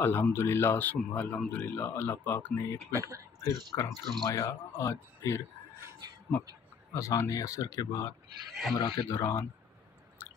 अल्हम्दुलिल्लाह सुबह अल्हम्दुलिल्लाह, अल्लाह पाक ने एक बार फिर करम फरमाया। आज फिर अजान असर के बाद हमरा के दौरान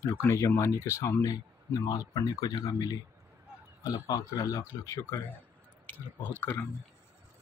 रुकन यमानी के सामने नमाज़ पढ़ने को जगह मिली। अल्लाह पाक का लाख लाख शुक्र है अल्लाह बहुत करम है।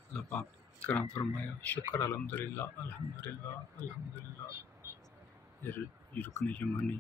अल्लाह पाक करम फरमाया, शुक्र अल्हम्दुलिल्लाह अल्हम्दुलिल्लाह ये रुकन यमानी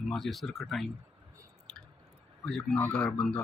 नमाज़ असर का टाइम और ये गुनाहगार बंदा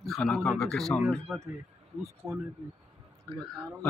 खाना काबा के सामने। उस कोने पे।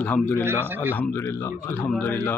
अल्हम्दुलिल्लाह अल्हम्दुलिल्लाह अल्हम्दुलिल्लाह।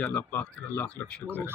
या अल्लाह पाक तेरा लाख लाख शुक्र है।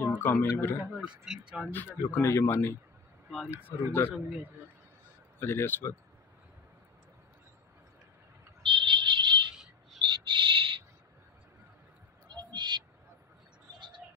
ये मकाम रुकन यमानी और उधर अजर असवद।